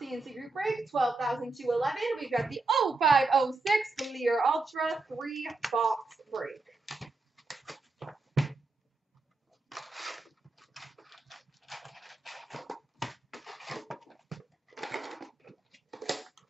CNC group break, 12,211. We've got the 0506 Fleer Ultra 3 box break.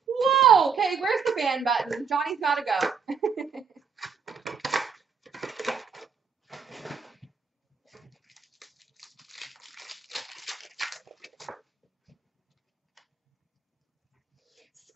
Whoa! Okay, where's the ban button? Johnny's gotta go.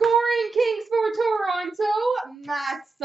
Scoring Kings for Toronto,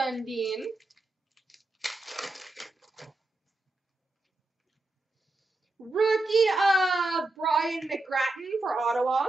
Mats Sundin. Rookie of Brian McGrattan for Ottawa.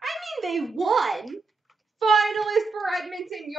I mean, they won. Finalist for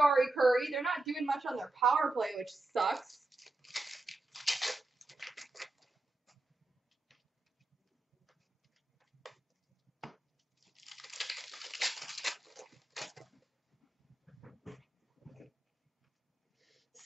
Jari Kurri. They're not doing much on their power play, which sucks.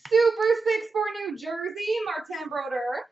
Super Six for New Jersey, Martin Brodeur.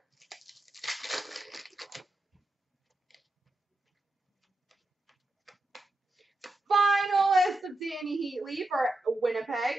Finalist of Dany Heatley for Winnipeg.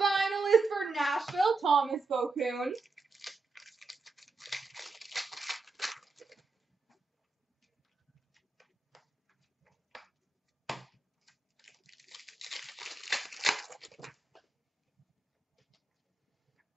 Finalist for Nashville, Tomas Vokoun.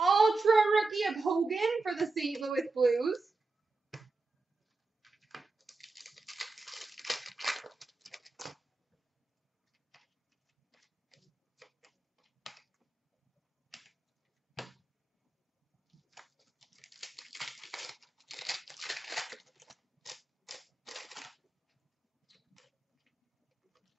Ultra rookie of Hogan for the St. Louis Blues.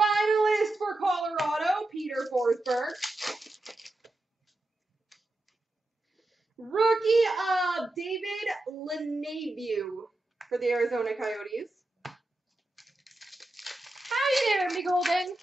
Finalist for Colorado, Peter Forsberg. Rookie of David LeNeveu for the Arizona Coyotes. How you doing, me golden?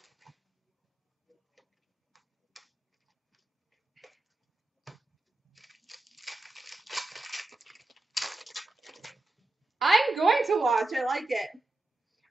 I'm going to watch. I like it.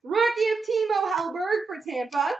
Rookie of Timo Helbling for Tampa.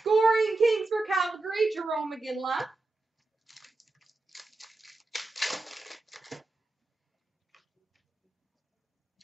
Scoring Kings for Calgary, Jarome Iginla.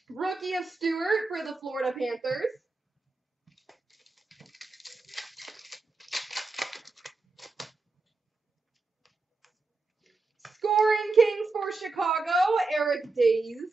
Rookie of Stewart for the Florida Panthers. Scoring Kings for Chicago, Eric Daze.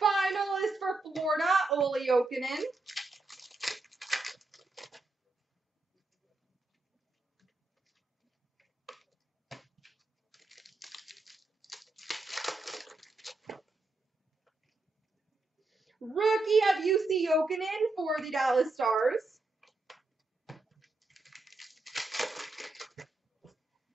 Finalist for Florida, Olli Jokinen. Rookie of Jussi Jokinen for the Dallas Stars.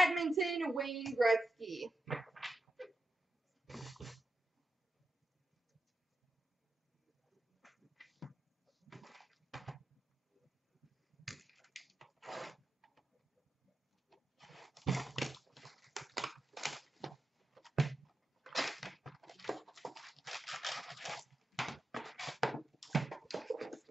And Edmonton, Wayne Gretzky.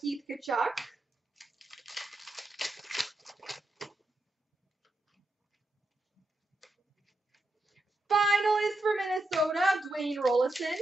Keith Tkachuk. Finalist for Minnesota, Dwayne Roloson.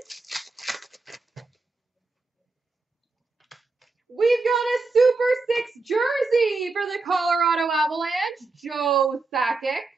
We've got a Super 6 jersey for the Colorado Avalanche, Joe Sakic.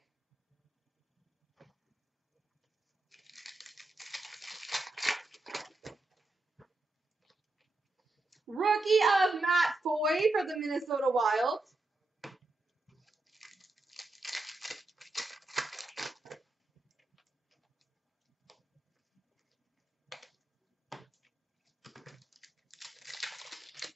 Rookie of Matt Foy for the Minnesota Wild.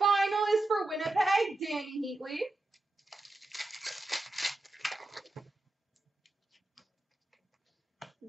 Finalist for Winnipeg, Dany Heatley.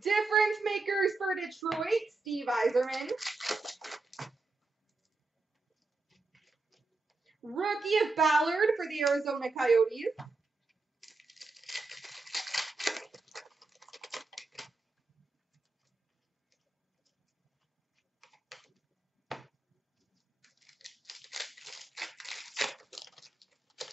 Difference makers for Detroit, Steve Yzerman. Rookie of Ballard for the Arizona Coyotes.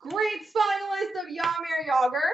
Great finalist of Jaromir Jagr.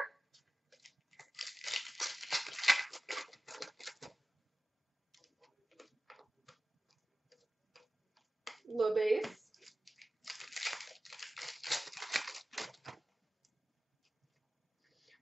LeBase.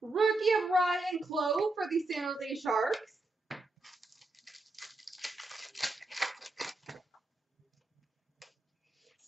Rookie of Ryane Clowe for the San Jose Sharks.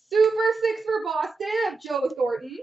Super Six for Boston of Joe Thornton.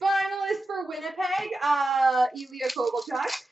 Finalist for Winnipeg, uh, Ilya Kovalchuk.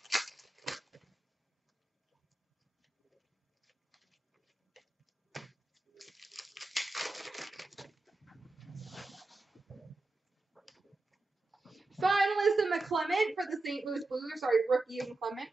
McClement for the St. Louis Blues, sorry, rookie of McClement.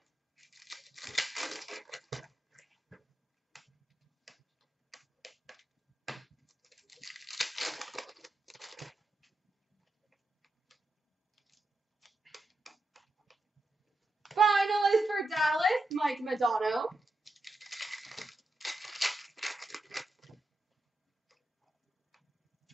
Finalist for Dallas, Mike Modano.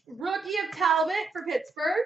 Rookie of Talbot for Pittsburgh.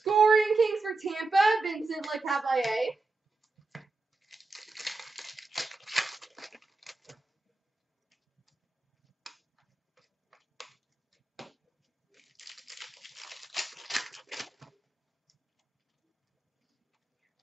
Scoring Kings for Tampa, Vincent Lecavalier.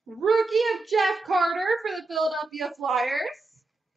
Rookie of Jeff Carter for the Philadelphia Flyers.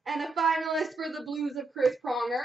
And a finalist for the Blues of Chris Pronger.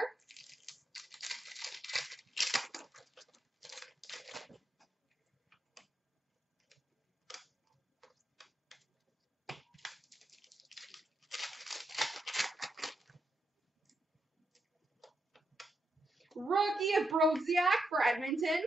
Rookie of Brodziak for Edmonton.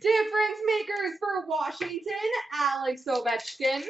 Difference makers for Washington, Alex Ovechkin.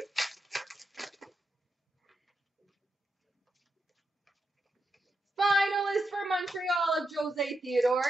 Finalist for Montreal of Jose Theodore.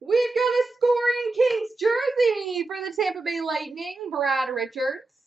We've got a scoring Kings jersey for the Tampa Bay Lightning, Brad Richards.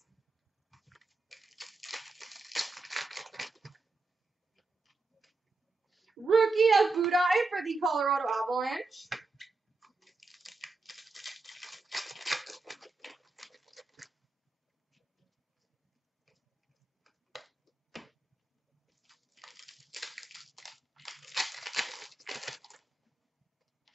Rookie of Budaj the Colorado Avalanche.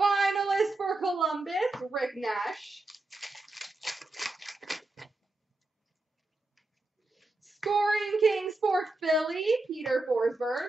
Finalist for Columbus, Rick Nash. Scoring Kings for Philly, Peter Forsberg.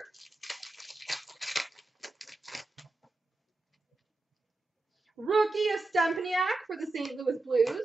Rookie of Stempniak for the St. Louis Blues.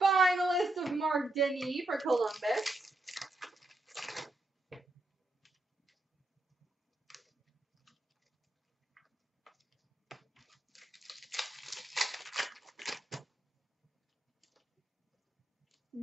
Finalist of Marc Denis for Columbus.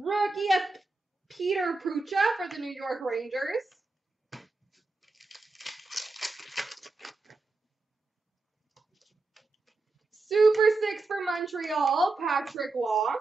Rookie of Peter Prucha for the New York Rangers. Super Six for Montreal, Patrick Roy.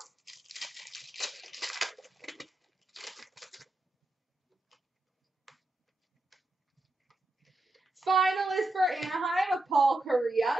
Finalist for Anaheim of Paul Kariya.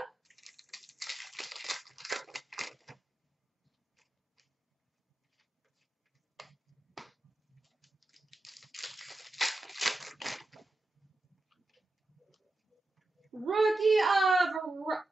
Rookie of R-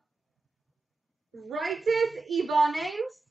Raitis Ivanans.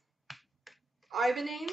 Ivanans.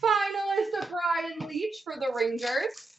Finalist of Brian Leetch for the Rangers.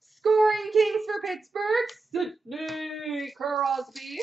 Scoring Kings for Pittsburgh, Sidney Crosby.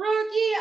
Rookie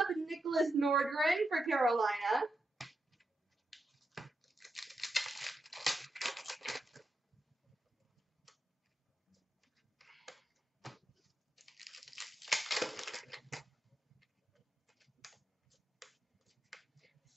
of Niklas Nordgren for Carolina.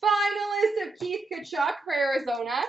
Finalist of Keith Tkachuk for Arizona.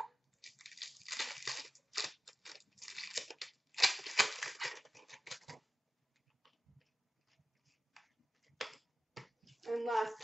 And last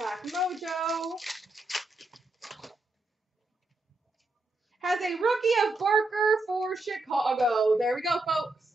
mojo. Has a rookie of Barker for Chicago. There we go, folks.